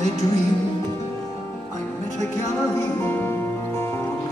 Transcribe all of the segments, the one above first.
I dreamed I met a Galilean,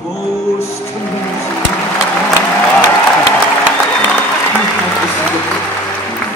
most amazing.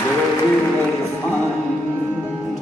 Very well refined,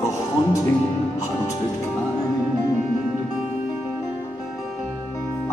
the haunting, hunted kind. I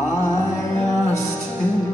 asked him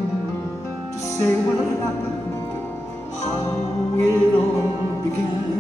to say what had happened, how it all began.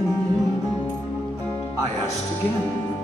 I asked again,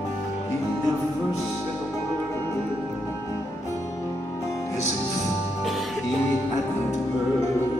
he never said a word, as if he hadn't heard.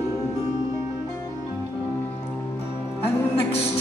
And next,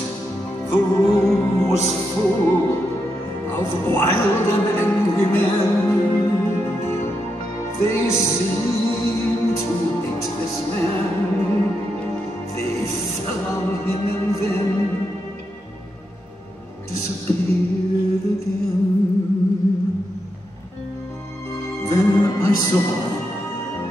the room was full of wild and angry men. They seemed disappeared again. Then I saw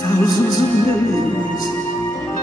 thousands of millions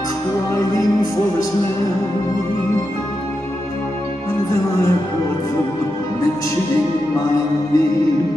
crying for this man. And then I heard them mentioning my name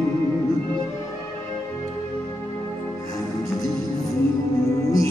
and leaving me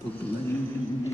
to blame.